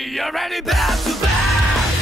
me, you're ready back to back.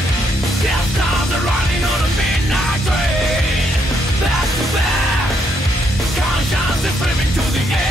Death times are running on a midnight train. Back to back, conscience is screaming to the air.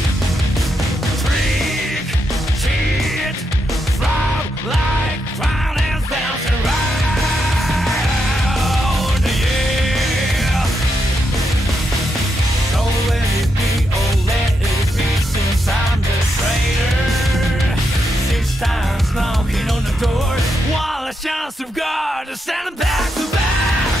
standing back to back.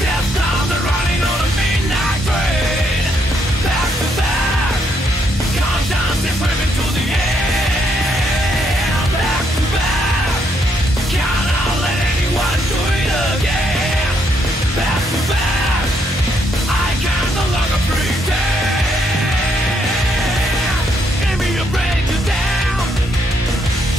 death on the run.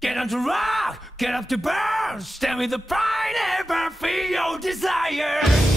Get on the rock, get up the burn, stand with the pride ever feel your desire.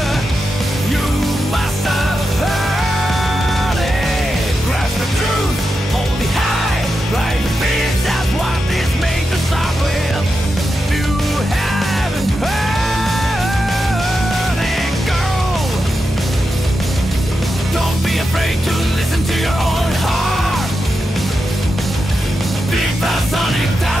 Viva Solidariedad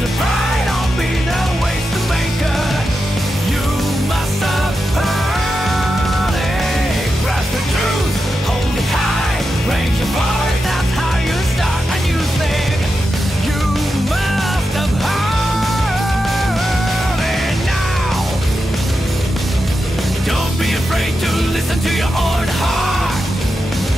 the fire.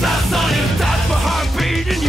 The sun if that's my heart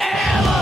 ever.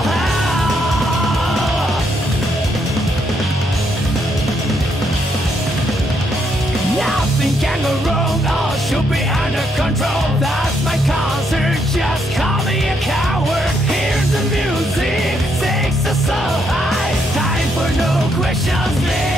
Nothing can go wrong, all should be under control. That's my concert, just call me a coward. Here's the music, takes us so high. Time for no questions,